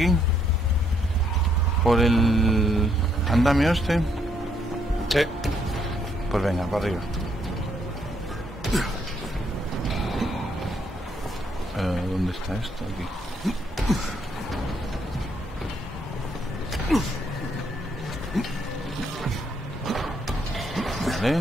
aquí? Por el andamio este. Sí. Pues venga, para arriba. Eh, ¿Dónde está esto? Aquí. Vale.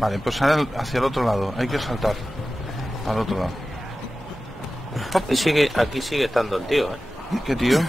Vale, pues ahora hacia el otro lado. Hay que saltar. Al otro lado. Aquí sigue, aquí sigue estando el tío, ¿eh? ¿Qué tío?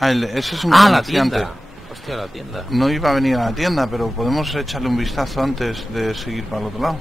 Ah, el- ese es un Ah, la tienda. Hostia, la tienda. No iba a venir a la tienda, pero podemos echarle un vistazo antes de seguir para el otro lado.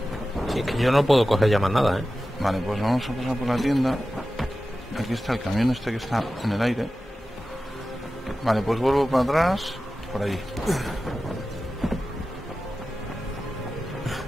Sí, es que yo no puedo coger ya más nada, ¿eh? Vale, pues vamos a pasar por la tienda. Aquí está el camión este que está en el aire. Vale, pues vuelvo para atrás. Por allí.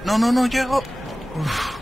No, no, no llego. Uf.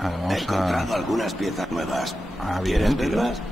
He vamos a... encontrado algunas piezas nuevas. Ah, bien, ¿Quieres tío. verlas?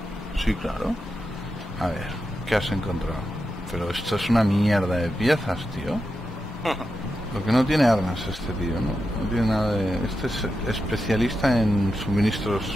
Sí, claro. A ver, ¿qué has encontrado? Pero esto es una mierda de piezas, tío. Lo que no tiene armas este tío, ¿no? No tiene nada de... Este es especialista en suministros...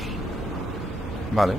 Vale.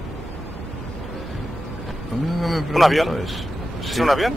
Lo único que me pregunto avión? Es... ¿Es sí, un avión?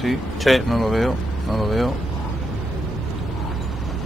Sí, Sí. no lo veo, no lo veo.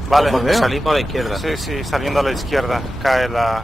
Vale. Veo. Salimos a la izquierda. Sí, sí, saliendo a la izquierda. Cae la...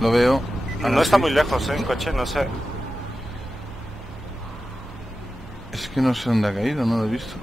Lo veo. No Ahora está sí. muy lejos, ¿eh? En coche, no sé. Es que no sé dónde ha caído, no lo he visto.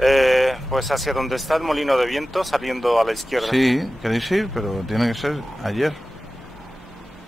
Eh, pues hacia donde está el molino de viento, saliendo a la izquierda. Sí, queréis ir, pero tiene que ser ayer.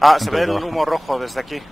Ah, se ve el humo rojo desde aquí.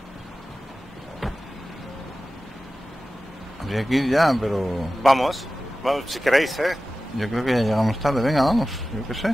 Habría que ir ya, pero Vamos. Vamos, si queréis, ¿eh? Yo creo que ya llegamos tarde. Venga, vamos, yo qué sé.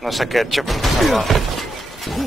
No sé qué he hecho.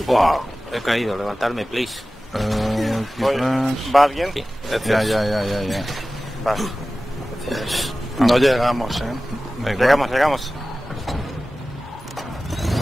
Wow. He caído, levantarme, please. Eh. ¿Va alguien? Sí, Ya, ya, ya, ya, ya. No llegamos, ¿eh? Llegamos, llegamos.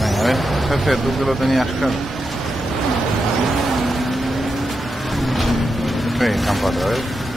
Venga, a ver, jefe, tú que lo tenías claro. Jefe, campo otra vez.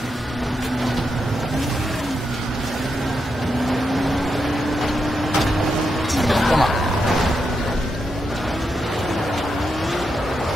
Toma.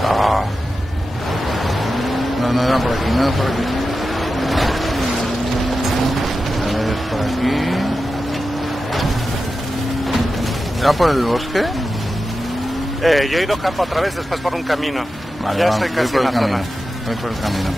Ah. No, no era por aquí, no era por aquí. A ver, es por aquí. ¿Era por el bosque? Eh, yo he ido campo otra vez, después por un camino. Vale, ya vamos, estoy casi en la camino. zona. Voy por el camino.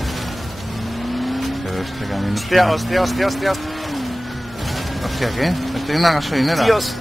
Pero este camino es Hostia, hostia, hostia, hostia. Hostia, ¿qué? Estoy en una gasolinera. Dios.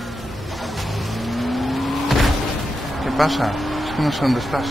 Pasa? Es que no sé dónde estás.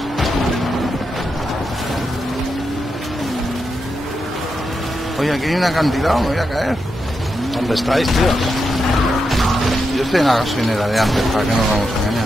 Oye, aquí hay un acantilado, me voy a caer. ¿Dónde estáis, tíos? Yo estoy en la gasolinera de antes, ¿para qué nos vamos a engañar?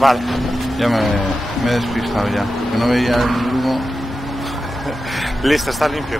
Vale. Ya me, me he despistado ya, que no veía el humo. Listo, está limpio.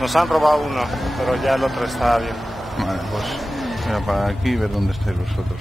Nos han robado uno, pero ya el otro está bien. Vale, pues voy a parar aquí y ver dónde estáis vosotros.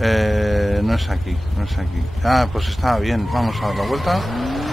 Eh, no es aquí, no es aquí. Ah, pues estaba bien, vamos a dar la vuelta.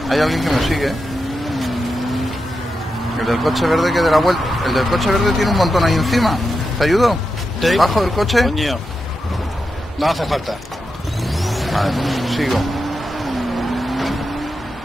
Hay alguien que me sigue. El del coche verde que de la vuelta. El del coche verde tiene un montón ahí encima. ¿Te ayudo? Sí. ¿Bajo del coche? Coño. No hace falta. Vale, pues sigo.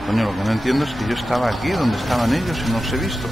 Coño, lo que no entiendo es que yo estaba aquí donde estaban ellos y no os he visto.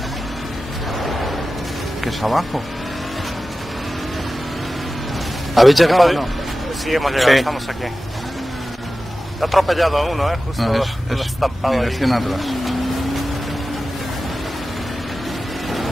Que es abajo. ¿Habéis llegado o no? Sí, hemos llegado, Sí. estamos aquí. He atropellado a uno, ¿eh? Justo No, lo es, es estampado ahí. dirección atrás.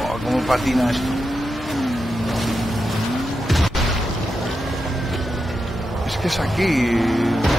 Oh, cómo patina esto. Es que es aquí,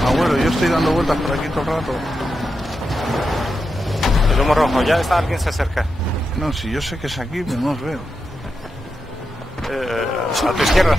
abuelo, yo estoy dando vueltas por aquí todo el rato. El humo rojo, ya está, alguien se acerca. No, si yo sé que es aquí, pero no os veo. Eh, a tu izquierda.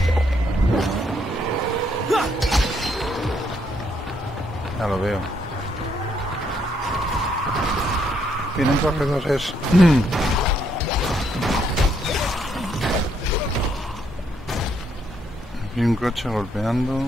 Ya lo veo. Vienen corredores. Aquí un coche golpeando.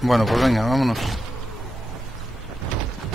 Bueno, pues venga, vámonos.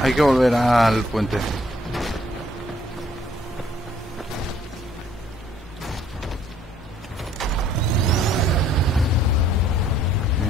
Hay que volver al puente.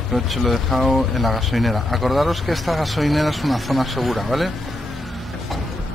Coche lo he dejado en la gasolinera. Acordaros que esta gasolinera es una zona segura, ¿vale?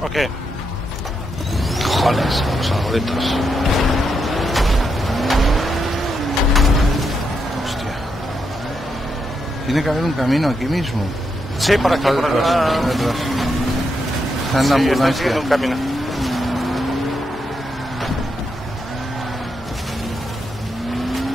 Ok. Joder, los arbolitos. Hostia. Tiene que haber un camino aquí mismo. Sí, por aquí, por detrás, acá. está en la Sí, ambulancia. siguiendo un camino.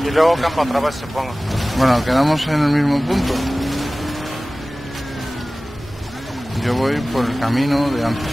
Y luego campo otra vez, supongo. Bueno, quedamos en el mismo punto. Yo voy por el camino de antes.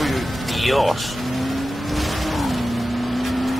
Uy, uy. Dios.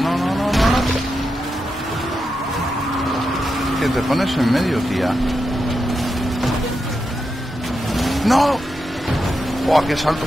No, no, no, no, no. Que te pones en medio, tía. ¡No! ¡Oh, qué salto!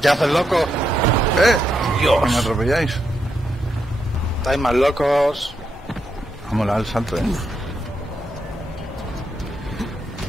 ¿Qué haces, loco? ¡Eh! Dios. Me atropelláis. Estáis más locos. Ha molado el salto, ¿eh?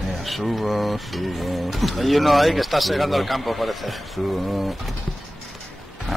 Mira, subo, subo, subo. Hay uno ahí que está subo, segando el campo, parece. Subo.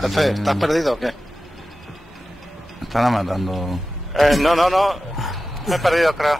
Jefe, ¿estás perdido o qué? Están matando. Eh, no, no, no. Me he perdido, creo.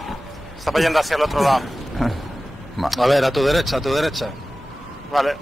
Estaba yendo hacia el otro lado. A ver, a tu derecha, a tu derecha. Vale.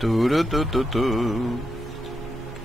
Turu, tu, tu, tu.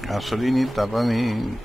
Gasolinita para mí.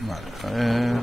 Vale, a ver.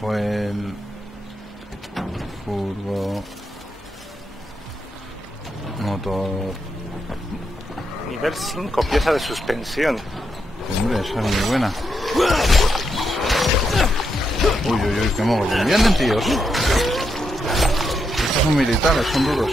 Fue el furbo. Motor. Nivel 5, pieza de suspensión. Hombre, esa es muy buena. Uy, uy, uy, qué mogollón. Vienen tíos son militares, son duros.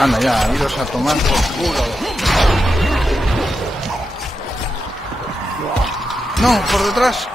Anda ya, iros a tomar por culo. No, por detrás.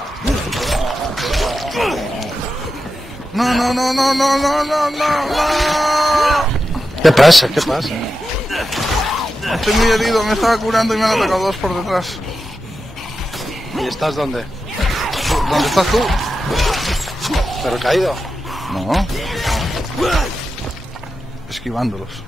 No, no, no, no, no, no, no, no, ¿Qué pasa? ¿Qué pasa? Estoy muy herido, me estaba curando y me han atacado dos por detrás. ¿Y estás dónde? ¿Dónde estás tú? Pero caído. No. Esquivándolos.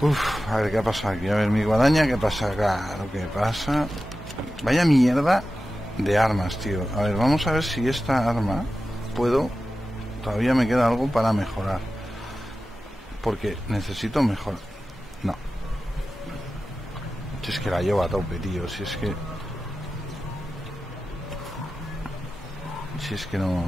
Uf, a ver qué pasa aquí. A ver, mi guadaña, ¿qué pasa? Claro, ¿qué pasa? Vaya mierda de armas, tío. A ver, vamos a ver si esta arma puedo... Todavía me queda algo para mejorar. Porque necesito mejorar. No. Si es que la llevo a tope, tío. Si es que... Si es que no...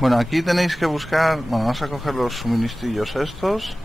Bueno, aquí tenéis que buscar... Bueno, vamos a coger los suministrillos estos.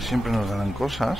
Siempre nos darán cosas.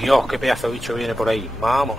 Dios, qué pedazo de bicho viene por ahí. Vamos.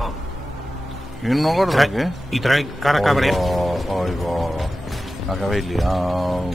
¿Y uno gordo Trae- qué? y trae cara cabrea. Oigo, oigo. La que habéis liado.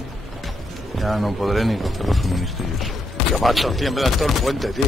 Ya no podré ni coger los suministrillos. Que macho, tiembla todo el puente, tío.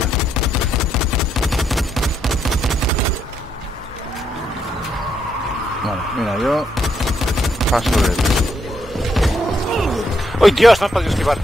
Vale, mira, yo paso de él. ¡Uy, Dios! No he podido esquivar.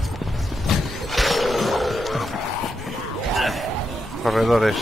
Corredores.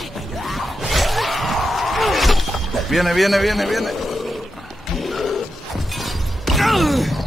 Viene, viene, viene, viene.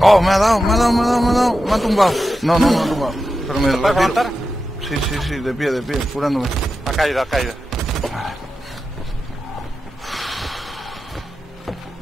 Oh, me ha dado, me ha dado, me ha dado, me ha dado. Me ha tumbado. No, no me ha tumbado. Pero me ¿Te puedes levantar? Sí, sí, sí, de pie, de pie, curándome. Ha caído, ha caído.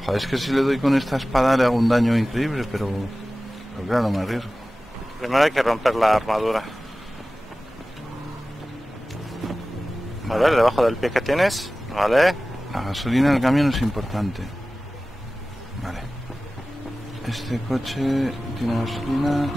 Joder, es que si le doy con esta espada le hago un daño increíble, pero... Pero claro, me arriesgo. Primero hay que romper la armadura. A ver, debajo del pie que tienes. Vale. La gasolina del camión es importante. Vale. Este coche tiene gasolina.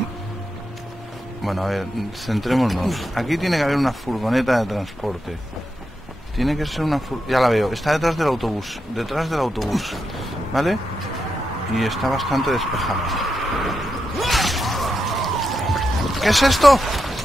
Bueno, a ver, centrémonos. Aquí tiene que haber una furgoneta de transporte. Tiene que ser una fur... Ya la veo. Está detrás del autobús. Detrás del autobús. ¿Vale? Y está bastante despejada. ¿Qué es esto?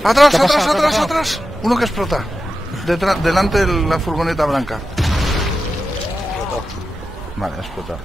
¡Atrás, ¿Qué ha atrás, atrás, atrás! Uno que explota. Detrás, delante de la furgoneta blanca. Vale, explotado.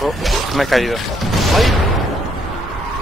Oh, me he caído.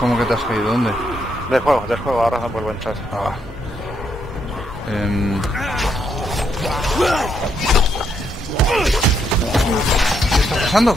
¿Cómo que te has caído? ¿Dónde? Del juego, del juego, ahora no vuelvo a entrar. Ah. Em, ¿Qué está pasando?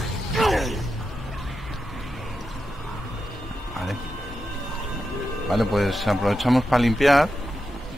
Vale, pues aprovechamos para limpiar.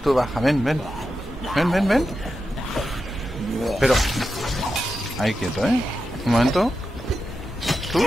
Tú baja, ven, ven. Ven, ven, ven. Pero... Ahí quieto, ¿eh? Un momento. ¿Tú?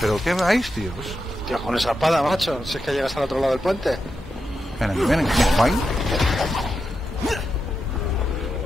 ¿Pero qué vais, tíos? Tío, con esa espada, macho. Si es que llegas al otro lado del puente. Ven aquí, ven aquí.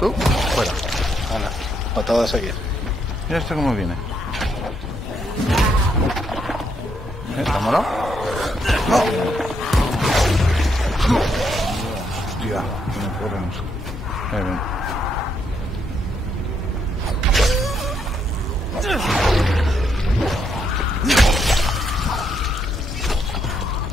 Tú, fuera. Hala, patado a seguir. Mira esto cómo viene. ¿Eh? ¿Está?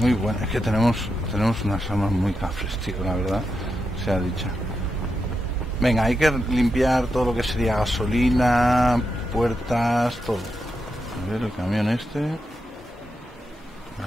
Muy buena, es que tenemos tenemos unas armas muy cafres, tío, la verdad, sea dicha. Venga, hay que limpiar todo lo que sería gasolina, puertas, todo. A ver, el camión este.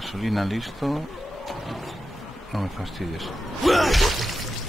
Gasolina listo. No me fastidies.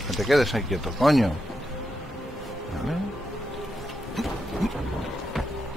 Que te quedes ahí quieto, coño. Vale.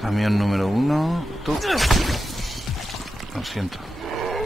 Camión número uno. Tú. Lo siento.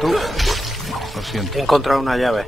Tú. Lo siento. He encontrado una llave.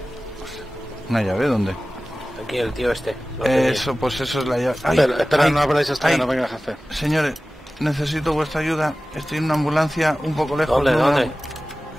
¿Una llave dónde? Aquí el tío este. tenía. Eso, pues eso es la llave. Ay, Espera, espera, ay, no abráis hasta ay. que no venga el jefe. Señores, necesito vuestra ayuda. Estoy en una ambulancia un poco lejos. ¿Dónde, no- dónde?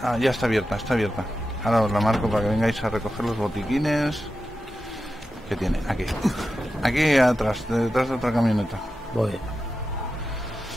Ah, ya está abierta, está abierta. Ahora os la marco para que vengáis a recoger los botiquines. que tiene? Aquí. Aquí atrás, detrás de otra camioneta. Voy.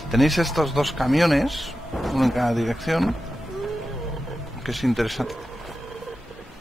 Tenéis estos dos camiones, uno en cada dirección. Que es interesante.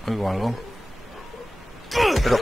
Oigo algo. Pero.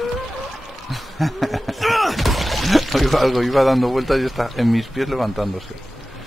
Oigo algo, iba dando vueltas y está en mis pies levantándose.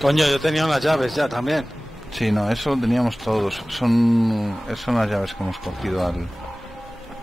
Coño, yo tenía unas llaves ya también. Sí, no, eso teníamos todos. Son, son las llaves que hemos cogido al.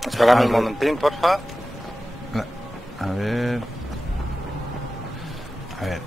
Espérame un momentín, porfa. A ver. A ver.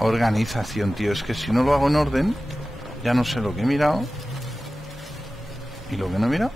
Organización, tío. Es que si no lo hago en orden, ya no sé lo que he mirado. Y lo que no he mirado.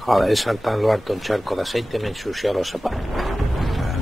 Joder, he saltado al harto un charco de aceite y me he ensuciado los zapatos. Ah.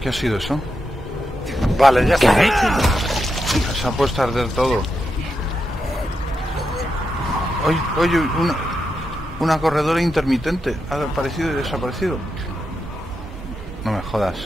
¿Qué ha sido eso? Vale, ya está. Se ha puesto a arder todo. Oye, oye, una, una corredora intermitente. Ha aparecido y desaparecido. No me jodas.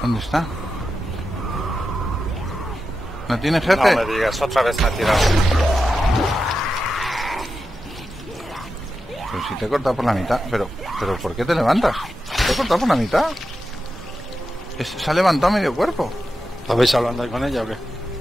¿Dónde está? ¿La tiene No jefe? me digas, otra vez me ha tirado. Pero si te he cortado por la mitad. Pero, pero ¿por qué te levantas? Te he cortado por la mitad. Se ha levantado medio cuerpo. ¿Lo veis hablando ahí con ella o qué?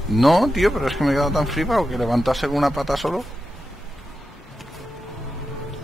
No, tío, pero es que me he quedado tan flipado que levantarse con una pata solo.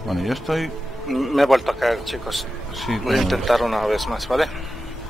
Bueno, yo estoy. Me he vuelto a caer, chicos. Sí, Voy a intentar una vez más, ¿vale?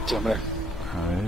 Sí, hombre. A ver.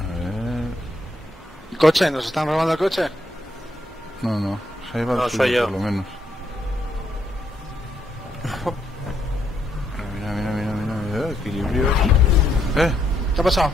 A ver. ¿El coche? ¿Nos están robando el coche? No, no. Se iba No, soy yo. por lo menos. Mira, mira, mira, mira, mira. Equilibrio. Eh, ¿Qué ha pasado?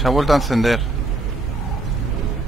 se ha vuelto a encender.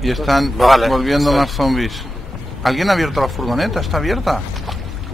Y están Vale, volviendo más zombies. ¿Alguien ha abierto la furgoneta? ¿Está abierta?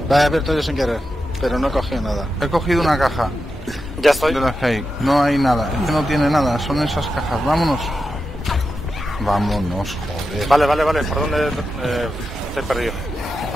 La he abierto yo sin querer, pero no he cogido nada. He cogido una caja. Ya estoy. de las que hay. No hay nada, es que no tiene nada, son esas cajas. Vámonos. Vámonos, joder. Vale, vale, vale. ¿Por dónde eh, te he perdido?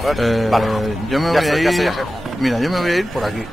A ver. Eh, vale. Yo me Ya voy sé, a ir. sé. Mira, yo me voy a ir por aquí.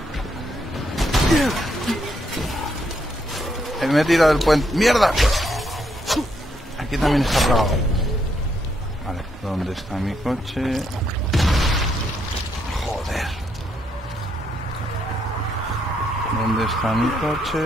Me he tirado del puente. ¡Mierda! Aquí también está plagado. Vale, ¿dónde está mi coche? Joder. ¿Dónde está mi coche?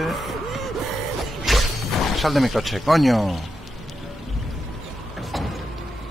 Sal de mi coche, coño.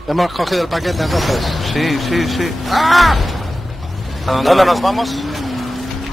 Hemos cogido el paquete entonces. Sí, sí, sí. ¡Ah! ¿A dónde nos vamos?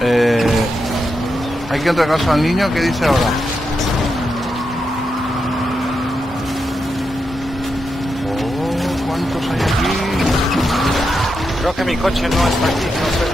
Eh, hay que entregarse al niño. ¿Qué dice ahora? Oh, ¿cuántos hay aquí? Creo que mi coche no está aquí, no sé.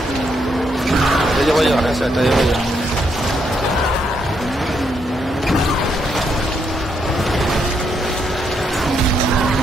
Te llevo yo, ese, te llevo yo.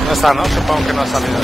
No está, ¿no? Supongo que no ha salido.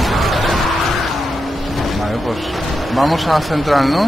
Vale, pues vamos a la central, ¿no?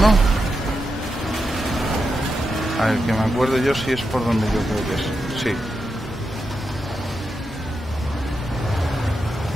No. A ver, que me acuerdo yo si es por donde yo creo que es. Sí.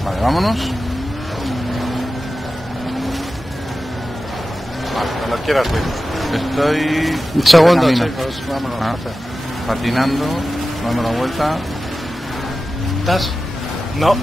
Vale, vámonos. Cuando quieras. Estoy... Un segundo, chicos, vámonos. Ah, patinando, dando la vuelta. ¿Estás? No.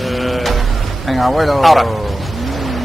Eh, Venga, abuelo. Ahora.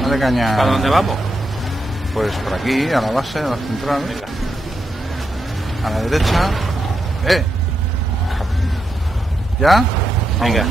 Dale caña. ¿A dónde vamos? Pues por aquí, a la base, a la central. A la derecha. ¡Eh! ¿Ya? Venga.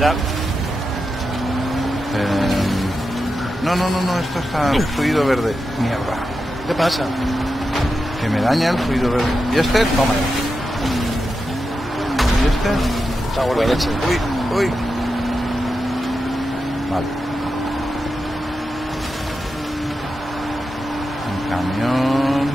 ya. Eh, no, no, no, no, esto está fluido verde. Mierda. ¿Qué pasa? Que me daña el fluido verde. ¿Y este? Toma. ¿Y este? Está leche. Uy, uy. Vale. Un camión.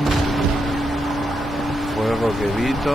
Fuego que evito.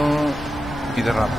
Y derrapo.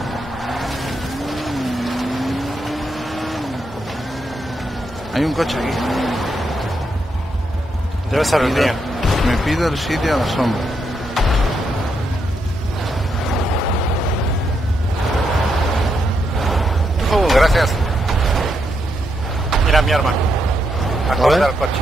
Hay un coche aquí. Debe ser el Pido- mío. me pido el sitio a la sombra. Uh, gracias. Mira mi arma. Acorde ¿Vale? al coche.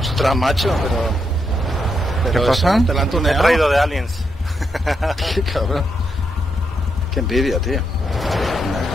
Ostras, macho, pero... pero ¿Qué pasa? ¿Te la han He tuneado? traído de Aliens. Qué cabrón. Qué envidia, tío.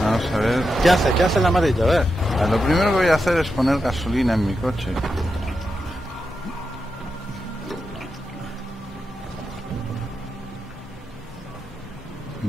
Vamos a ver. ¿Qué hace? ¿Qué hace el amarillo? A ver. Lo primero que voy a hacer es poner gasolina en mi coche.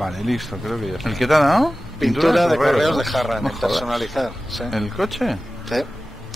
Vale, listo, creo que ya está. ¿El que te ha dado? Pintura de correos ¿no? de jodas. personalizar. Sí. ¿El coche? Sí.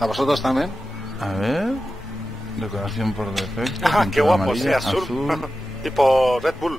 ¿A vosotros también? A ver. Decoración por defecto. Ah, qué guapo, sí, amarilla, azul. tipo Red Bull.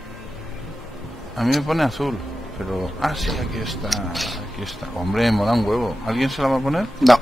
A mí me pone azul. Pero. Ah, sí, aquí está. Aquí está. Hombre, mola un huevo. ¿Alguien se la va a poner? No.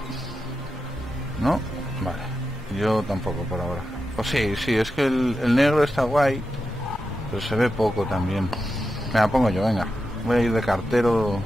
¿No? Vale. Yo tampoco por ahora. O sí, sí, es que el, el negro está guay, pero se ve poco también. Me la pongo yo, venga. Voy a ir de cartero.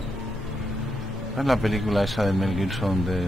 Es la película esa de Mel Gibson de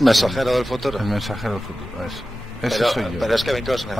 Mensajero del futuro. El mensajero del futuro. Ese, ese Pero, soy yo. pero es Kevin Costner.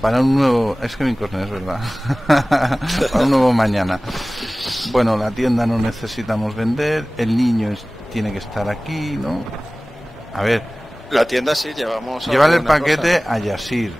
Para un nuevo... Es mi Costner, es verdad. Para un nuevo mañana. Bueno, la tienda no necesitamos vender. El niño es- tiene que estar aquí, ¿no? A ver, La tienda sí, llevamos... Llévale el paquete a Yasir.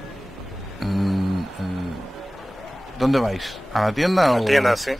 ¿Dónde vais? ¿A la tienda o...? La tienda, sí.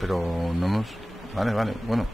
Pero no hemos... Vale, vale, bueno.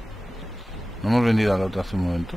No hemos vendido al otro hace un momento.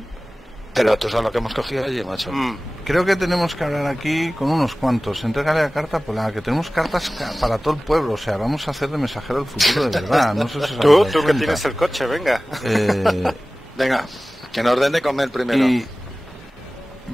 Pero tú sabes lo que hemos cogido allí, macho. Mm, Creo que tenemos que hablar aquí con unos cuantos. Entrégale la carta polar, que tenemos cartas ca- para todo el pueblo. O sea, vamos a hacer de mensajero del futuro de verdad. No sé si Tú, tú que tienes el coche, venga. Eh, Venga, que nos den de comer primero. y...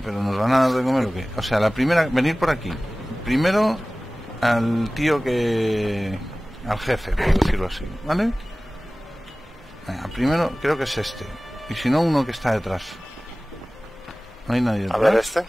Pero nos van a dar de comer o qué? O sea, la primera, venir por aquí. Primero al tío que... al jefe, por decirlo así, ¿vale? Venga, primero creo que es este. Y si no, uno que está detrás. No hay nadie A detrás. ver este.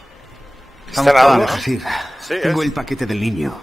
Estamos nada, todos. ¿no? Así. Sí, Tengo es. el paquete del niño.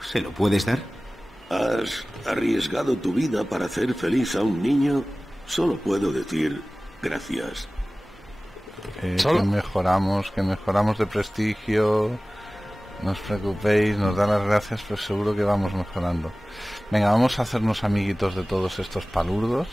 ¿Se lo puedes dar? ¿Has arriesgado tu vida para hacer feliz a un niño? Solo puedo decir gracias. Eh, que mejoramos, que mejoramos de prestigio. No os preocupéis, nos da las gracias, pero seguro que vamos mejorando. Venga, vamos a hacernos amiguitos de todos estos palurdos.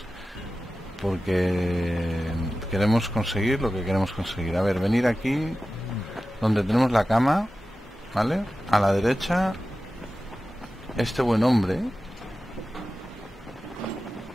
Porque queremos conseguir lo que queremos conseguir. A ver, venir aquí, donde tenemos la cama, ¿vale? A la derecha, este buen hombre.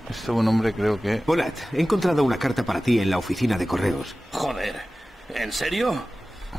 Este buen hombre creo que... Polat, he encontrado una carta para ti en la oficina de correos. Joder, ¿en serio?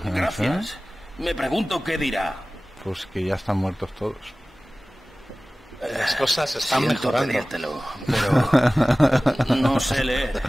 Gracias. Me pregunto qué dirá. Pues que ya están muertos todos. Las cosas están Siento mejorando. pero no sé leer.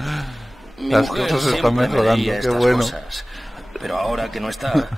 Mi Las mujer cosas están me mejorando, qué bueno. cosas. Pero ahora que no está,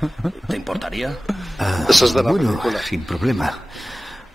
¿te importaría? Ah, Eso es de la bueno, película. sin problema.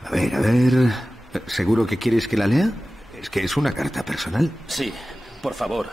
A ver, a ver. ¿Seguro que quieres que la lea? Es que es una carta personal. Sí, por favor.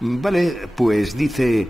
Vale, pues dice...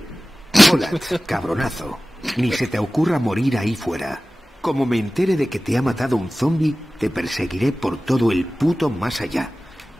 Polat, cabronazo. Ni se te ocurra morir ahí fuera. Como me entere de que te ha matado un zombie, te perseguiré por todo el puto más allá.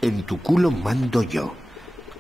En tu culo mando yo.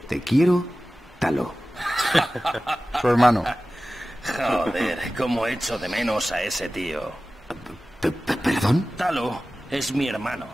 Te quiero, Talo. Su hermano. Joder, cómo echo de menos a ese tío. P- p- ¿Perdón? Talo es mi hermano.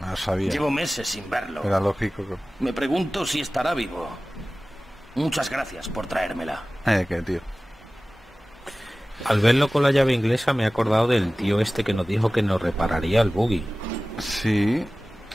Ah, sabía. Llevo meses sin verlo. Era lógico. que- Me pregunto si estará vivo. Muchas gracias por traérmela. Eh, qué tío. Al verlo con la llave inglesa me he acordado del tío este que nos dijo que nos repararía el buggy. Sí,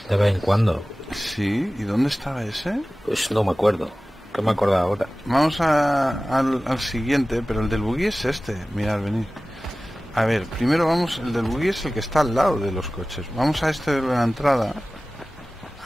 De vez en cuando. sí. ¿Y dónde estaba ese? Pues no me acuerdo. ¿Qué me acuerdo ahora? Vamos a- al, al siguiente, pero el del buggy es este. Mirad, venid. A ver, primero vamos, el del buggy es el que está al lado de los coches. Vamos a este de la entrada.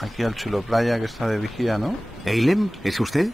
Aquí al chulo playa que está de vigía, ¿no? ¿Eilem? ¿Es usted?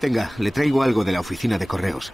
Tenga, le traigo algo de la oficina de correos.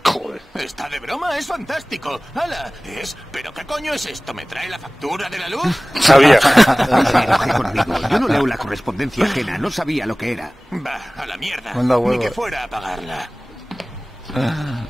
¿Está de broma? Es fantástico. ¡Hala! Es... ¿Pero qué coño es esto? ¿Me trae la factura de la luz? Sabía. Conmigo. Yo no leo la correspondencia ajena. No sabía lo que era. Va, a la mierda. Ni que fuera a pagarla.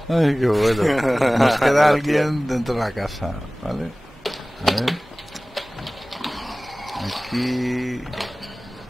Ay, qué bueno. Nos queda alguien dentro de la casa, ¿vale? A ver. Aquí.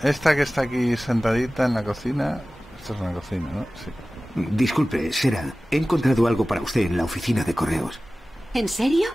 Esta que está aquí sentadita en la cocina. Esto es una cocina, ¿no? Sí. Disculpe, Sera. He encontrado algo para usted en la oficina de correos. ¿En serio?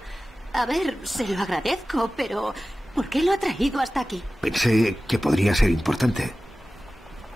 A ver, se lo agradezco, pero ¿por qué lo ha traído hasta aquí? Pensé que podría ser importante.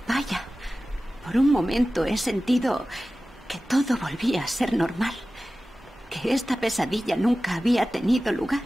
Vaya, por un momento he sentido que todo volvía a ser normal, que esta pesadilla nunca había tenido lugar.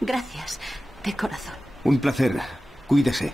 Gracias, de corazón. Un placer. Cuídese.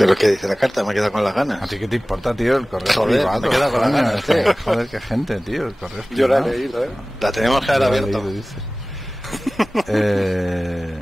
Pero ¿qué dice la carta? Me he quedado con las ¿A ganas. ti qué te importa, tío? El correo Joder, privado. me he quedado con las ganas, joder, tío. Joder, qué gente, tío. El correo Yo la he leído, ¿eh? La tenemos que haber abierto. leído. Eh,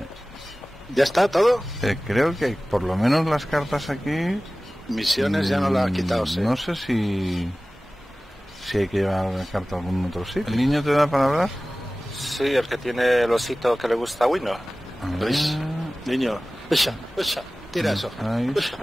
¿Ya está todo? eh, creo que por lo menos las cartas aquí Misiones ya no las ha quitado, sí. No sé si si hay que llevar la carta a algún otro sitio. ¿El niño te da para hablar? Sí, el que tiene el osito que le gusta a Wino. A. ¿Veis? Niño. Usa, usa. Tira eso. Ahí. Usa.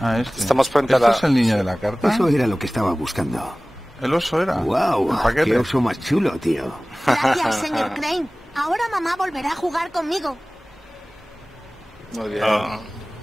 Ah, este. Estamos frente a ¿Este la- es el niño de la carta? Eso era lo que estaba buscando. El oso era. ¡Wow! ¡Qué oso más chulo, tío! Gracias, señor Crane. Ahora mamá volverá a jugar conmigo. Muy bien. Ah.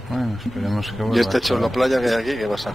Bueno, esperemos que vuelva. ¿Y este chulo chaval. playa que hay aquí? ¿Qué pasa?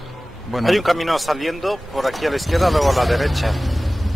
Bueno, Hay un camino saliendo por aquí a la izquierda, luego a la derecha.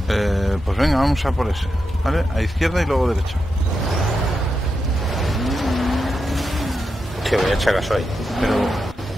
eh, pues venga, vamos a por ese. ¿Vale? A izquierda y luego derecha. Que voy a echar gaso ahí. Pero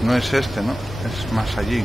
no es este, ¿no? Es más allí.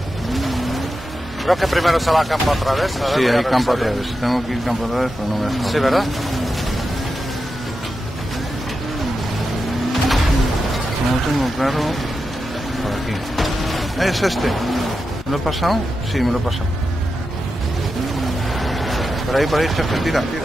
Creo que primero se va a campo otra vez. a ver, Sí, hay campo otra vez. Tengo que ir campo otra vez, pero no me deja. Sí, ¿verdad? No tengo claro. Por aquí. ¿Es este? ¿Me lo he pasado? Sí, me lo he pasado. Por ahí, por ahí, jefe, tira, tira.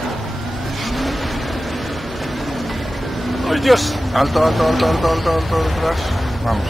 ¡Ay, Dios! Alto, alto, alto, alto, alto, alto, detrás. Vamos.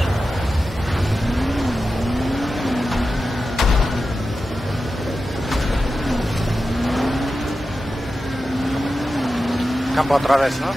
Campo otra vez, ¿no?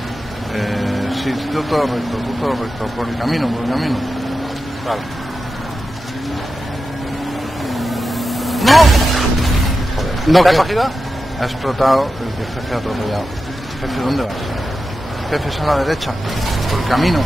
Eh, sí, tú todo recto, tú todo recto. Por el camino, por el camino. Vale. No, ¿Te has cogido? Ha explotado el que el jefe ha atropellado. Jefe, ¿dónde vas? Jefe, es a la derecha. Por el camino.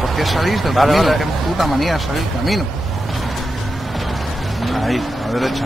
¿Por qué salís del Vale, camino? vale. Qué puta manía salir del camino. Ahí, a la derecha.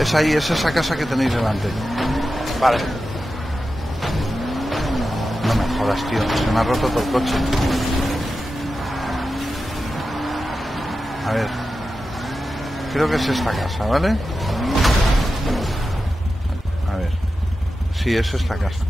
Es ahí, es esa casa que tenéis delante. Vale. No me jodas, tío. Se me ha roto todo el coche. A ver. Creo que es esta casa, ¿vale? A ver. Sí, es esta casa.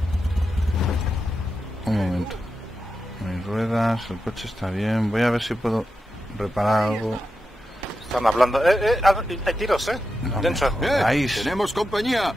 Un momento. Mis ruedas, el coche está bien. Voy a ver si puedo reparar algo. Están hablando. Eh, eh, ah, hay tiros, ¿eh? Dentro. Ahí. Tenemos compañía.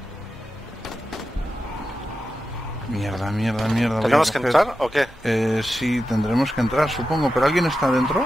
Mierda, mierda, mierda. ¿Tenemos que entrar o qué? Eh, sí, tendremos que entrar, supongo. ¿Pero alguien está dentro?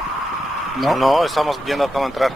No. No, estamos viendo cómo entrar.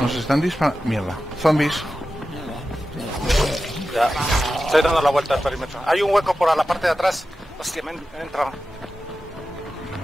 Nos están disparando. Mierda. Zombies. Ya. Estoy dando la vuelta al perímetro. Hay un hueco por la parte de atrás. Hostia, me he entrado.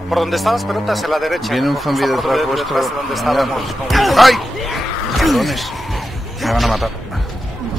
Por donde estabas, pero hacia la derecha. Viene un por detrás de- vuestro. detrás de donde Allá, estábamos. con- ¡Ay! Cabrones. Me van a matar.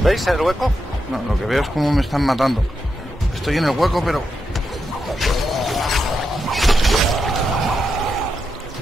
¿Veis el hueco? No, lo que veo es cómo me están matando. Estoy en el hueco, pero.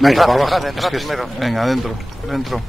Venga, para abajo. Es que- primero. Venga, dentro, dentro.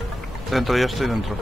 Dentro, ya estoy dentro.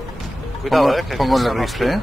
Cuidado, pongo, eh. Que pongo el rifle, eh.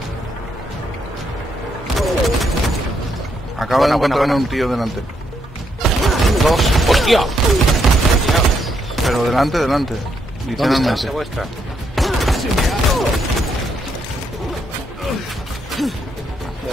Acaba de encontrarme un tío delante. Dos, ¡Hostia! pero delante, delante. Literalmente. Vuestra.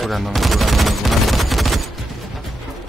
Curándome, curándome, curándome.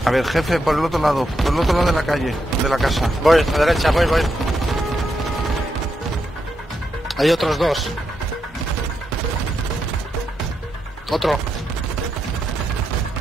A ver, jefe, por el otro lado, por el otro lado de la calle, de la casa. Voy, a derecha, voy, voy. Hay otros dos. Otro.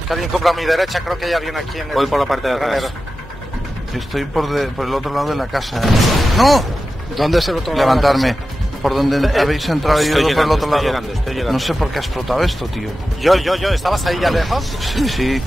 Que alguien compra a mi derecha, creo que hay alguien aquí en el... Voy por la parte de atrás. Estoy por, de- por el otro lado de la casa. eh. ¡No! ¿Dónde es el otro lado? de la Levantarme. Por donde habéis entrado y Estoy yo por el llegando, otro estoy lado. llegando, estoy llegando. No sé por qué ha explotado esto, tío. Yo, yo, yo, ¿estabas ahí ya lejos? Sí, sí.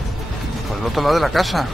Por el otro lado de la casa.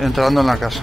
Entrando en la casa.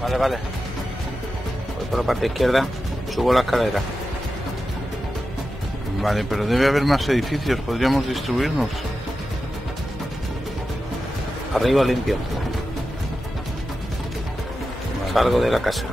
Vale, vale. Voy por la parte izquierda. Subo la escalera. Vale, pero debe haber más edificios. Podríamos distribuirnos. Arriba limpio. Salgo de la casa.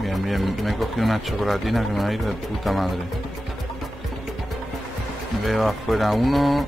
Bien, bien. Me he cogido una chocolatina que me va a ir de puta madre. Veo afuera uno.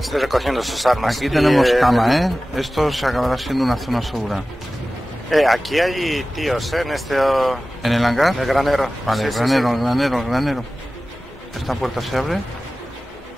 Estoy recogiendo sus armas. Aquí tenemos eh, cama, ¿eh? Esto se acabará siendo una zona segura. Eh, aquí hay tíos, ¿eh? En este... oh, ¿En el hangar? en el granero. Vale, Sí, el sí, granero, el granero, el granero. ¿Esta puerta se abre?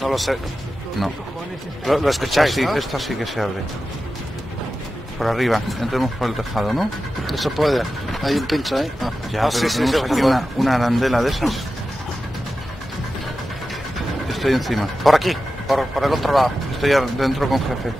No lo sé. No. Lo, lo Esta escucháis, sí, ¿no? esta sí que se abre. Por arriba, entremos por el tejado, ¿no? Eso puede. Hay un pincho ahí. Ah. Ya, Ah, pero sí, sí, tenemos sí, aquí una, una arandela de esas. Estoy encima. Por aquí, por, por el otro lado. Estoy dentro con jefe.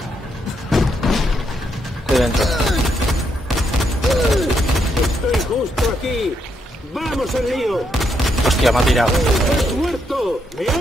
Estoy dentro. Estoy justo aquí. ¡Vamos al lío! Hostia, me ha tirado.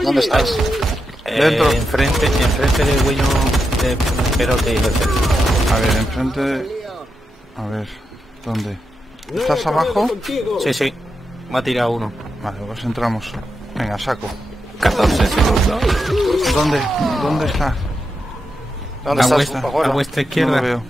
¿Dónde estáis? Eh, Dentro. Enfrente, enfrente del dueño de Perote y. A ver, enfrente. A ver, ¿dónde? ¿Estás abajo? Sí, sí. Me ha tirado uno. Vale, pues entramos. Venga, saco. 14 segundos. ¿Dónde? ¿Dónde está? ¿Dónde A estás? vuestra, a vuestra No izquierda. lo veo.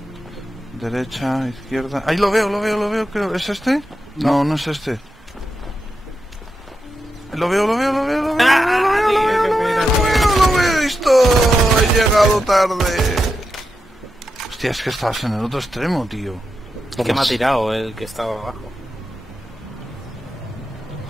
Derecha, izquierda. ¡Ahí lo veo, lo veo, lo veo! Creo. ¿Es este? No, no es este. Lo veo, lo veo, lo veo, lo veo. Ah, lo veo, lo veo, lo veo, lo veo, lo veo, he visto. He llegado tarde. Hostia, es que estabas en el otro extremo, tío. que me ha tirado el que estaba abajo.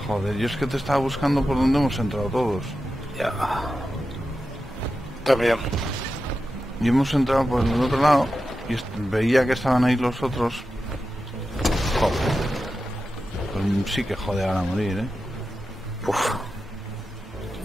Joder, yo es que te estaba buscando por donde hemos entrado todos. Ya. También. Y hemos entrado por el otro lado y veía que estaban ahí los otros. Joder. Pues sí que joder a morir, ¿eh? Uf.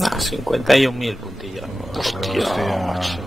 Ah, 51.000 puntillos. Hostia, macho.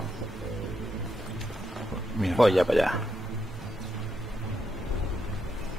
Mira, Voy ya para allá.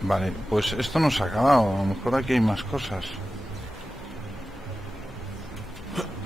vale, pues esto no se ha acabado. A lo mejor aquí hay más cosas.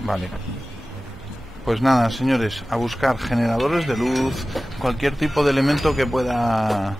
Vale. Pues nada, señores, a buscar generadores de luz, cualquier tipo de elemento que pueda...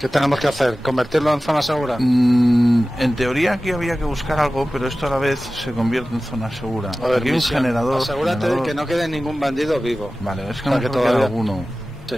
¿Qué tenemos que hacer? ¿Convertirlo en zona segura? Mm, en teoría aquí había que buscar algo, pero esto a la vez se convierte en zona segura. A ver, aquí hay un generador. Asegúrate de que no quede ningún bandido vivo. Vale, es que O no que todavía- alguno. Sí.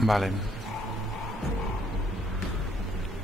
Vale.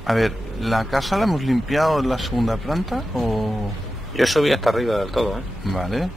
A ver, ¿la casa la hemos limpiado en la segunda planta o...? Yo subí hasta arriba del todo, ¿eh? Vale.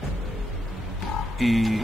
¿Y...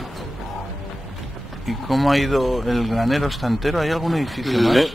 ¿Y cómo ha ido el granero? ¿Está entero? ¿Hay algún edificio más?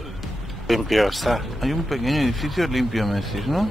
Limpio está. Hay un pequeño edificio limpio, me decís, ¿no?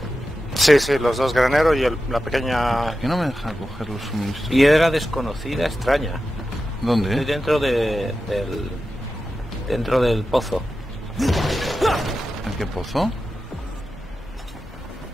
Sí, sí, los dos graneros y el- la pequeña... Que no me deja coger los suministros. Piedra desconocida extraña. Estoy ¿Dónde? dentro de, del dentro del pozo. ¿En qué pozo?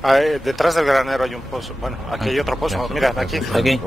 Ah, eh, detrás del granero hay un pozo. Bueno, aquí hay otro pozo. Mira, aquí. Aquí.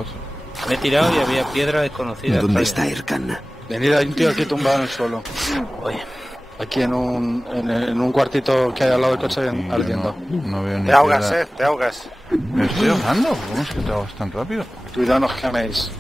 Me he tirado y había piedra desconocida. ¿Dónde está. Erkan? Venid, hay un tío aquí tumbado en el suelo. Oye, Aquí en un, en, en un cuartito que hay al lado del coche yo ardiendo. No, no veo ni Te ahogas, piedra. eh, te ahogas. ¿Me estoy ahogando? ¿Cómo es que te ahogas tan rápido? Cuidado, no os queméis.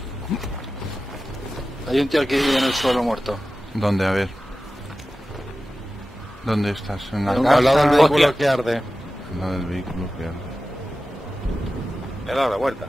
Hay un tío aquí en el suelo muerto. ¿Dónde? A ver. ¿Dónde estás? ¿En la Al casa? lado del vehículo Hostia. que arde. Al lado del vehículo que arde. me he dado la vuelta.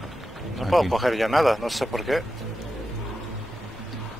No puedo coger ya nada, no sé por qué.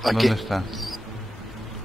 Aquí. ¿Dónde está?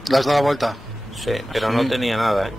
¿Le has dado la vuelta? Sí, pero no tenía nada, ¿eh?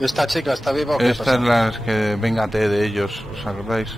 ¿Esta chica está viva o qué Esta pasa? es las que vengate de ellos, ¿os acordáis?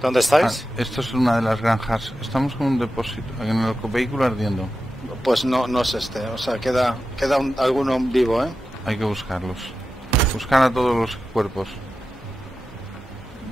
¿Dónde estáis? Ah, esto es una de las granjas. Estamos con un depósito, en el vehículo ardiendo. Pues no, no es este. O sea, queda, queda un- alguno vivo, ¿eh? Hay que buscarlos. Buscar a todos los cuerpos.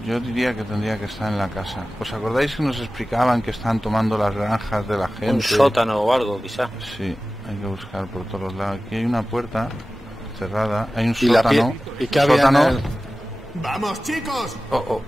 Yo diría que tendría que estar en la casa. ¿Os acordáis que nos explicaban que están tomando las granjas de la gente? Un sótano o algo, quizá. Sí, hay que buscar por todos lados. Aquí hay una puerta cerrada. Hay un Y sótano. ¿y qué había en sótano. el- ¡Vamos, chicos! Oh, oh.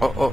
Oh, oh.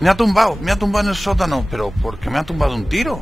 Me ha tumbado, me ha tumbado en el sótano. Pero ¿por qué me ha tumbado un tiro?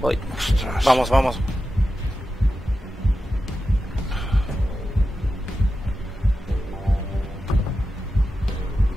Voy. Ostras. Vamos, vamos.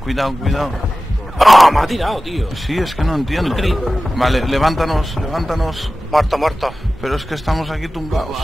Cuidado, cuidado. ¡Ah! Me ha tirado, tío. Sí, es que no entiendo. Vale, levántanos, levántanos. Muerto, muerto. Pero es que estamos aquí tumbados.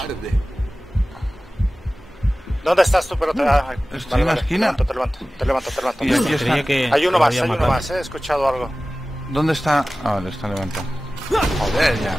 ¿Dónde estás tú? Pero te... ah, Estoy en la esquina. Te levanto, te levanto, te levanto. Te Y levanto. aquí está. Creía que Hay uno más, hay uno más, ¿eh? He escuchado algo. ¿Dónde está? Ah, vale, está levantado. Joder, ya.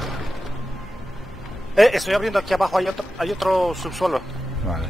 Eh, estoy abriendo aquí abajo, hay otro, hay otro subsuelo. Vale.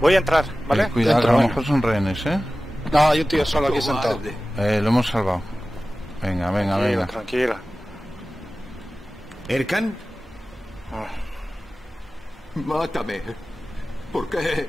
Voy a entrar, ¿vale? Eh, cuidado, a lo mejor son rehenes, ¿eh? No, un tío solo aquí sentado. Eh, Lo hemos salvado. Venga, venga, Tranquilo, venga. tranquilo. Erkan, Mátame. ¿Por qué?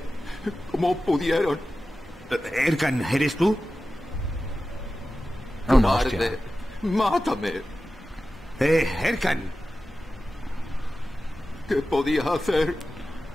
¿Cómo pudieron? Erkan, ¿eres tú? Ah. Cobarde. Mátame. Eh, Erkan. ¿Qué podía hacer?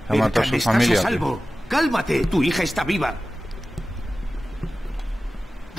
Ha matado a Erkan, su estás familia. a salvo. Cálmate, tu hija está viva.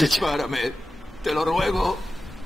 Dispárame. Te lo ruego.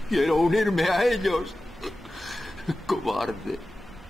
Quiero unirme a ellos. Cobarde.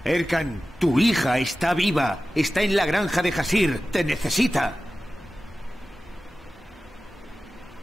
Erkan, tu hija está viva. Está en la granja de Hasir. Te necesita.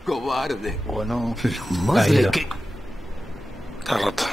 Cobarde. Bueno, Madre que... Está roto.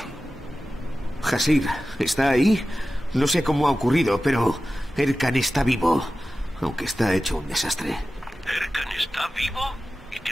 Hasir, ¿está ahí? No sé cómo ha ocurrido, pero Erkan está vivo. Aunque está hecho un desastre. ¿Erkan está vivo?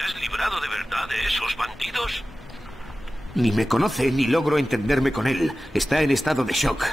¿Y te has librado de verdad de esos bandidos? Ni me conoce ni logro entenderme con él. Está en estado de shock.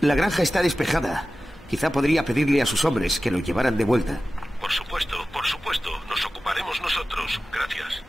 La granja está despejada. Quizá podría pedirle a sus hombres que lo llevaran de vuelta. Por supuesto, por supuesto. Nos ocuparemos nosotros. Gracias.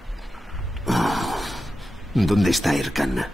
¿Dónde está Erkan?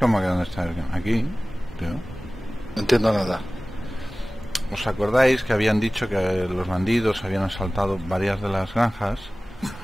¿Cómo que dónde está? Aquí, tío. no entiendo nada. ¿Os acordáis que habían dicho que los bandidos habían asaltado varias de las granjas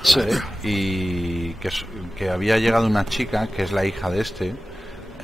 Sí. y que, que había llegado una chica, que es la hija de este,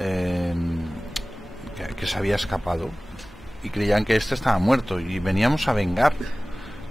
eh, que, que se había escapado y creían que este estaba muerto y veníamos a vengar,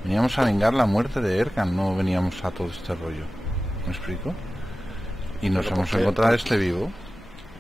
veníamos a vengar la muerte de Erkan, no veníamos a todo este rollo. ¿Me explico? Y nos ¿Pero hemos por qué? encontrado este vivo.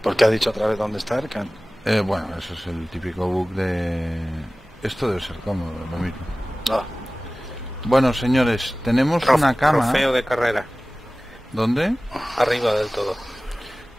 Porque ha dicho otra vez dónde está Erkan. Eh, bueno, eso es el típico bug de... Esto debe ser cómodo, lo mismo. Ah, Bueno, señores, tenemos una cama. Trofeo de carrera. ¿Dónde? Arriba del todo.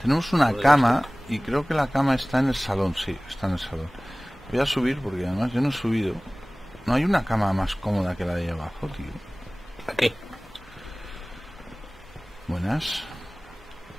Tenemos una cama y creo que la cama está en el salón, sí, está en el salón. Voy a subir porque además yo no he subido. No hay una cama más cómoda que la de ahí abajo, tío. Aquí. Buenas.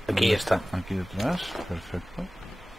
Aquí está. Aquí detrás, perfecto.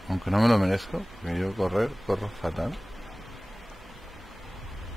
Aunque no me lo merezco, porque yo correr, corro fatal.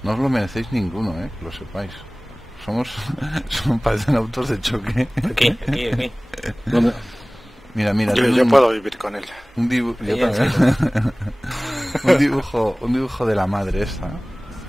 No os lo merecéis ninguno, eh, que lo sepáis. Somos, somos parecen autos de choque. Aquí, aquí, aquí. ¿dónde? Mira, mira, Yo, tengo yo un- puedo vivir con él. Un dibujo, yo un dibujo, un dibujo de la madre esta.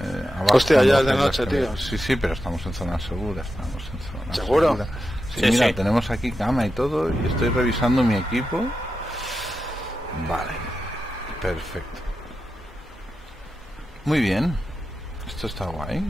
eh, abajo, Hostia, ya es de noche, tío. Sí, sí, pero estamos en zona segura, estamos en zona ¿Seguro? segura. Sí, Sí, mira, sí. tenemos aquí cama y todo y estoy revisando mi equipo. Vale, perfecto. Muy bien, esto está guay.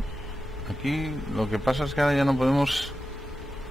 Aquí lo que pasa es que ahora ya no podemos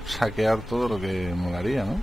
saquear todo lo que molaría, ¿no?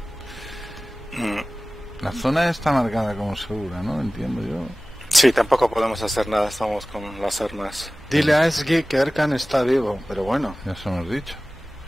La zona está marcada como segura, ¿no? Entiendo yo. Sí, tampoco podemos hacer nada, estamos con las armas. Dile a Esgi que Erkan está vivo, pero bueno, Ya se hemos dicho.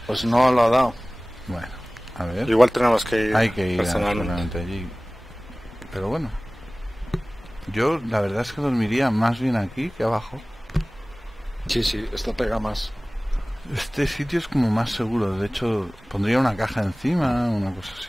pues no lo ha dado. Bueno, a ver. Igual tenemos que ir Hay que ir personalmente. allí. Pero bueno. Yo la verdad es que dormiría más bien aquí que abajo. Sí, sí, esto pega más. Este sitio es como más seguro. De hecho, pondría una caja encima, una cosa así.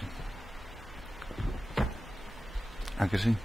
¿A que sí?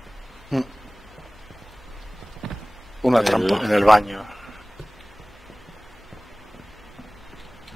Una En el- trampa. En el baño.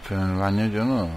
Pero en el baño yo no...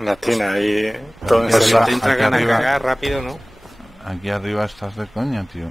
Una tina ahí. Pero si te entra ganas de cagar rápido, ¿no? Aquí arriba estás de coña, tío.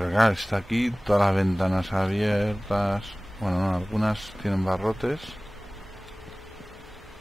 Pero claro, está aquí todas las ventanas abiertas. Bueno, no, algunas tienen barrotes.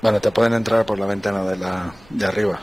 Bueno, te pueden entrar por la ventana de la de arriba.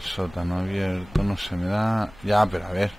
Sótano abierto, no se me da... Ya, pero a ver.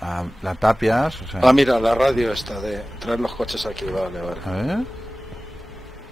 La, la tapias, o sea... Ah, mira, la radio está de traer los coches aquí, vale, vale. A ver...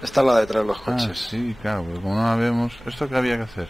Esta es la de traer los Ah, coches. sí, claro, pero como no la vemos... ¿Esto qué había que hacer?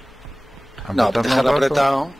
no, ¿Apretarlo dejar apretado.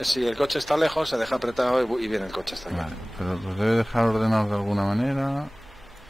Si el coche está lejos, se deja apretado y, viene el coche hasta aquí. Vale, pero los debe dejar ordenados de alguna manera.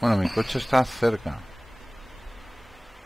Bueno, mi coche está cerca.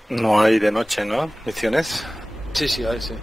No hay de noche, ¿no? Misiones. Sí, sí, hay, sí.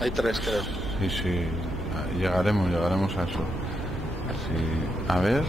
Hay tres, creo. Sí, sí, llegaremos, llegaremos a eso. Sí, a ver.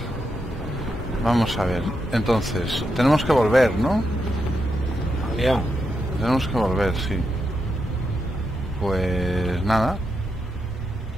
Vamos a ver. Entonces, tenemos que volver, ¿no? León. Tenemos que volver, sí. Pues nada.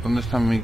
¿Dónde está mi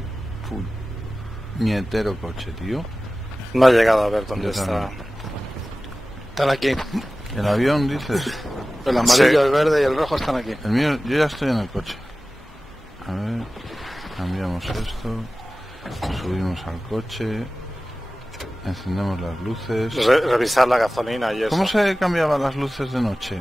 puñetero coche, tío? No ha llegado a ver dónde está. Están aquí. El avión, dices. El amarillo, Sí. el verde y el rojo están aquí. El mío, yo ya estoy en el coche. A ver, cambiamos esto, subimos al coche, encendemos las luces. Re- revisar la gasolina y eso. ¿Cómo se cambiaban las luces de noche?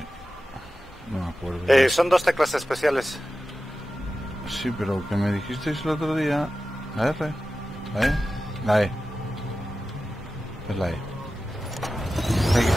No me acuerdo. Eh, son dos teclas especiales. Sí, pero que me dijisteis el otro día, la R, la E, la E. Es la E.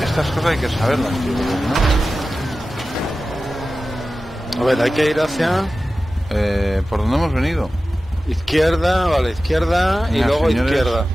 Estas cosas hay que saberlas, tío, ¿no? A ver, hay que ir hacia Eh, ¿Por dónde hemos venido? izquierda, vale, izquierda y luego señores. izquierda.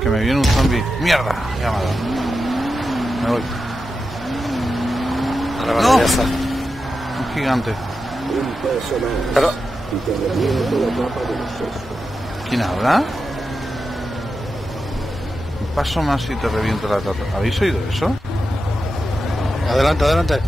Que me viene un zombie. ¡Mierda! Ya me voy. Vale, No. ya está. Un gigante. Pero ¿Quién habla? Un paso más y te reviento la tata. ¿Habéis oído eso? Adelante, adelante.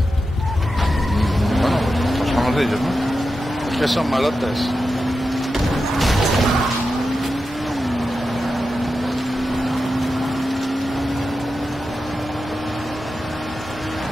Bueno, pues pasamos de ellos, ¿no? Es que son malotes.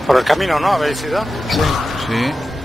por el camino, ¿no? ¿Habéis ido? Sí. Lo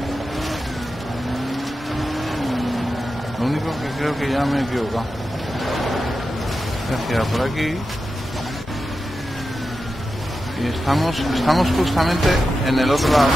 que creo que ya me he equivocado. Voy a por aquí. Y estamos, estamos justamente en el otro lado.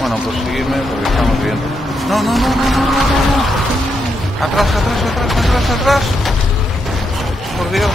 Bueno, pues seguirme porque estamos viendo. No, no, no, no, no, no, no. Atrás, atrás, atrás, atrás, atrás. Por Dios.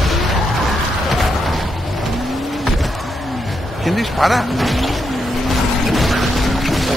¿Quién dispara?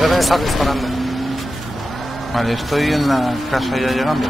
Deben estar disparando. Vale, estoy en la casa ya llegando.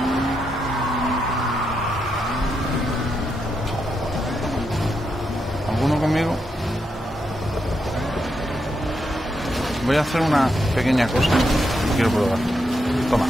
¿Alguno conmigo? Voy a hacer una pequeña cosa quiero probar. Toma.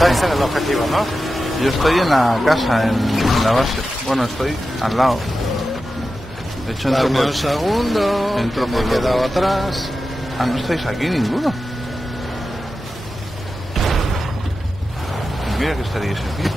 Estáis en el objetivo, ¿no? Yo estoy en la casa, en, en la base. Bueno, estoy al lado. De hecho, entro Dame por- un segundo, entro que me he quedado atrás. Ah, no estáis aquí ninguno. Mira que estaríais aquí.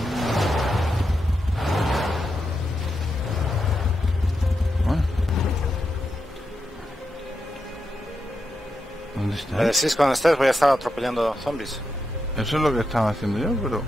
Bueno. ¿Dónde Me estáis? decís cuando estés, voy a estar atropellando zombies. Eso es lo que estaba haciendo yo, pero...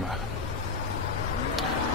Vale.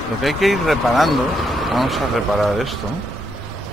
Lo que hay que ir reparando, vamos a reparar esto,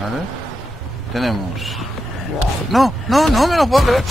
¿vale? Tenemos... No, no, no me lo puedo creer.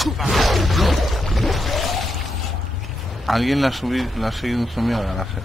Alguien la subido, la ha seguido un zombie al garaje.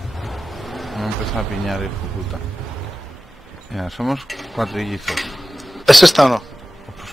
Me empezó a piñar el puta. Mira, somos cuatrillizos. ¿Es esta o no?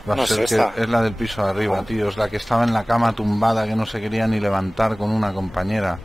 Por va a ser sé, que esta. es la del piso de arriba, tío. Es la que estaba en la cama tumbada que no se quería ni levantar con una compañera.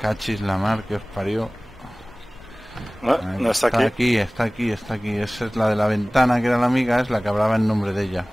Cachis la mar que os parió. No, no está aquí. está aquí, está aquí. Esa es la de la ventana que era la amiga, es la que hablaba en nombre de ella.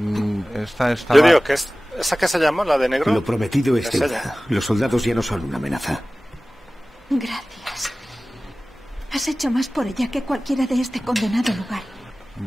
Mm, Esta estaba... Yo digo que es... ¿Esa que se llama? ¿La de negro? Lo prometido es Es. Los soldados ya no son una amenaza. Gracias. Has hecho más por ella que cualquiera de este condenado lugar.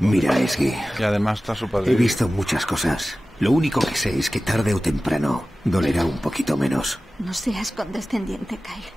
Mira, Esgi, Y además está su padre. he visto muchas cosas. Lo único que sé es que tarde o temprano dolerá un poquito menos. No seas condescendiente, Kyle.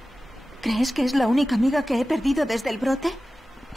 ¿Crees que es la única amiga que he perdido desde el brote?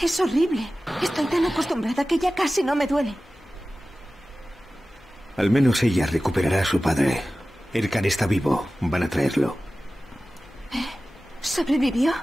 Es horrible. Estoy tan acostumbrada que ya casi no me duele. Al menos ella recuperará a su padre. Erkan está vivo. Van a traerlo. ¿Sobrevivió?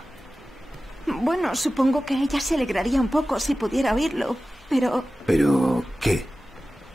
Bueno, supongo que ella se alegraría un poco si pudiera oírlo, pero Pero, ¿qué?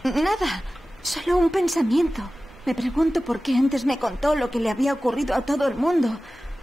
nada, solo un pensamiento. Me pregunto por qué antes me contó lo que le había ocurrido a todo el mundo,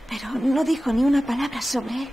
pero no dijo ni una palabra sobre él.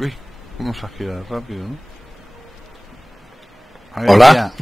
Uy, cómo se ha girado rápido, ¿no? A ver, Hola. tía,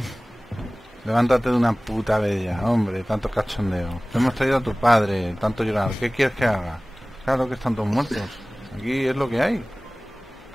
levántate de una puta ya, hombre, tanto cachondeo. Te hemos traído a tu padre, tanto llorar. ¿Qué quieres que haga? Claro que están todos muertos. Aquí es lo que hay.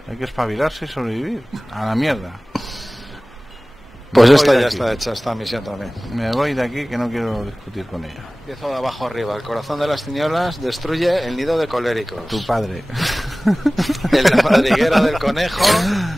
Hay que espabilarse y sobrevivir. A la mierda. Pues esta ya aquí. está hecha, esta misión también. Me voy de aquí que no quiero discutir con ella. Empiezo de abajo arriba. El corazón de las tinieblas destruye el nido de coléricos. Tu padre. En la madriguera del conejo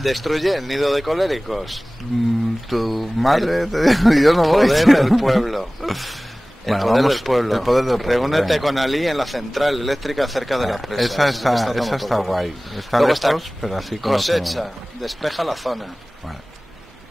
destruye el nido de coléricos. Mm, tu madre te dijo, yo no voy. Poder del pueblo. El Bueno, poder vamos, del pueblo. el poder del pueblo, Reúnete venga. con Ali en la central eléctrica cerca de la presa. Esa está, esa está guay. Está Luego lejos, está pero así con Cosecha, despeja la zona. Vale.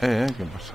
Eh, eh, ¿qué pasa?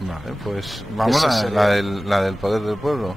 Vale, pues vamos a la del, la del poder del pueblo.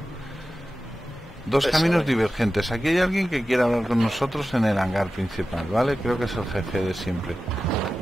Dos Eso, caminos divergentes. Aquí hay alguien que quiere hablar con nosotros en el hangar principal, ¿vale? Creo que es el jefe de siempre.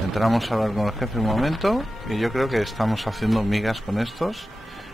Entramos a hablar con el jefe un momento y yo creo que estamos haciendo migas con estos.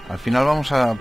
Al final vamos a,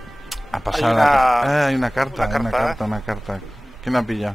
a pasar Hay a la una- Ah, hay una carta, una hay una carta, carta, una carta. ¿Quién la pilla?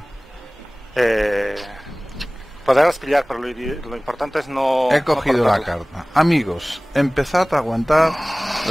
Eh, podrás pillar, pero lo, lo importante es no... He no cogido la carta. Amigos, empezad a aguantar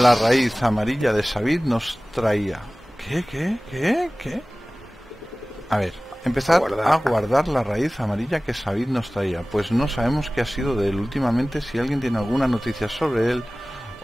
la raíz amarilla de Sabid nos traía. ¿Qué, qué, qué, qué? A ver, empezad A guardar. a guardar la raíz amarilla que Sabid nos traía. Pues no sabemos qué ha sido de él últimamente. Si alguien tiene alguna noticia sobre él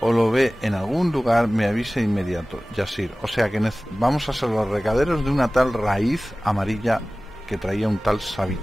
o lo ve en algún lugar, me avise inmediato. Yasir. O sea que vamos a ser los recaderos de una tal raíz amarilla que traía un tal Sabid.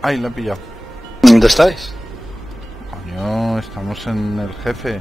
Ay, la he pillado. ¿Dónde estáis? Coño, estamos en el jefe.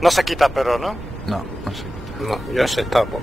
No se quita, pero, ¿no? No, no sé. No, yo sé tapo.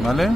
¿Vale?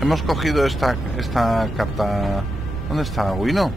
Hemos cogido esta esta carta. ¿Dónde está Wino?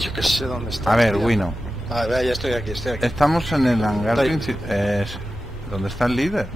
Yo que sé dónde está. A ver. Wino. Ah, vea, ya estoy aquí, estoy aquí. Estamos en el hangar principal. ¿Dónde está el líder?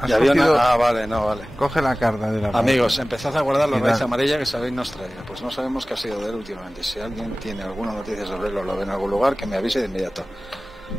Has Ya había una- cogido- Ah, vale, no, vale. Coge la carta de la Amigos, empezad a guardar la Mirad. raíz amarilla que sabéis nos traía. Pues no sabemos qué ha sido de él últimamente. Si alguien tiene alguna noticia sobre él o lo ve en algún lugar, que me avise de inmediato.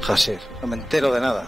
Hasir, no me entero de nada.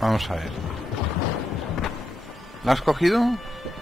Vamos a ver. ¿La has cogido?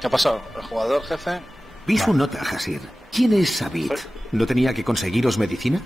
¿Qué ha pasado? ¿El jugador jefe? Vi su nota, Hasir. ¿Quién es Sabit? ¿No tenía que conseguiros medicina?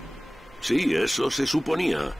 Sí, eso se suponía.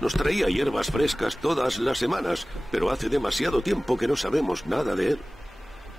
Nos traía hierbas frescas todas las semanas, pero hace demasiado tiempo que no sabemos nada de él.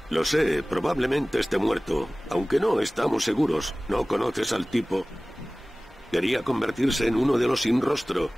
Lo sé, probablemente esté muerto, aunque no estamos seguros. No conoces al tipo. Quería convertirse en uno de los sin rostro.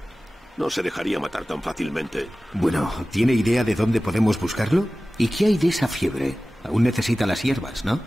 No se dejaría matar tan fácilmente. Bueno, ¿tiene idea de dónde podemos buscarlo? ¿Y qué hay de esa fiebre? Aún necesita las hierbas, ¿no?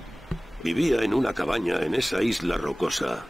Vivía en una cabaña en esa isla rocosa.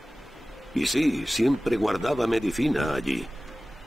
Y sí, siempre guardaba medicina allí.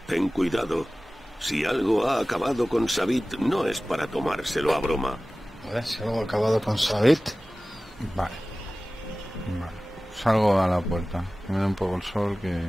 Ten cuidado. Si algo ha acabado con Sabit, no es para tomárselo a broma. A ver, si algo ha acabado con Sabit. Vale. Vale. Salgo a la puerta. Que me dé un poco el sol que.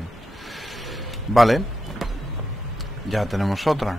Vale. Ya tenemos otra.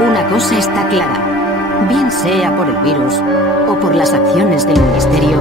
Una cosa está clara. Bien sea por el virus o por las acciones del Ministerio,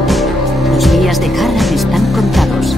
los días de Harran están contados.